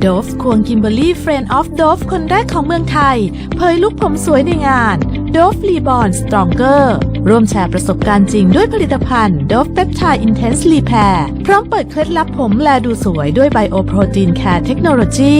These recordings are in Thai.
โดฟควงคิมเบอรี่เฟรนด์ออฟโดฟคนแรกของเมืองไทย เผยลุคผมสวยในงานโดฟรีบอนสตรองเกอร์ร่วมแชร์ประสบการณ์จริงด้วยผลิตภัณฑ์โดฟเปปไทด์อินเทนส์รีแพร์พร้อมเปิดเคล็ดลับผมแลดูสวยด้วยไบโอโปรตีนแคร์เทคโนโลยี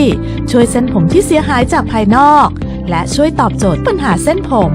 ช่วยเส้นผมที่เสียหายจากภายนอก และช่วยตอบโจทย์ปัญหาเส้นผม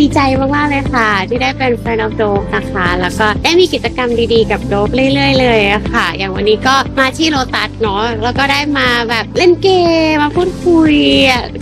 ดีใจมากๆเลยค่ะ ที่ได้เป็นแฟนของโดนะคะ แล้วก็ได้มีกิจกรรมดีๆกับโดบเรื่อยๆเลยอะค่ะ อย่างวันนี้ก็มาที่โลตัสเนาะแล้วก็ได้มาแบบเล่นเกมมาพูดคุย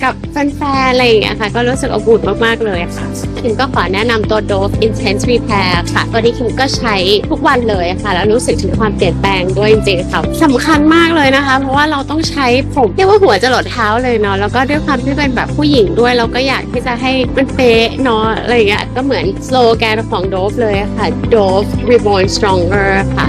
กับแฟนๆอะไรอย่างเงี้ยค่ะ ก็รู้สึกอบอุ่นมากๆเลยค่ะ คิมก็ขอแนะนำตัว Dove Intense Repair ค่ะ ตัวนี้คิมก็ใช้ทุกวันเลยค่ะ แล้วรู้สึกถึงความเปลี่ยนแปลงด้วยจริงๆค่ะสำคัญมากเลยนะคะ เพราะว่าเราต้องใช้ผมเรียกว่าหัวจะหลดเท้าเลยเนาะแล้วก็ด้วยความที่เป็นแบบผู้หญิงด้วย เราก็อยากที่จะให้มันเป๊ะเนาะอะไรอย่างเงี้ยก็เหมือนสโลแกนของ Dove เลยค่ะ Dove Reborn Stronger ค่ะ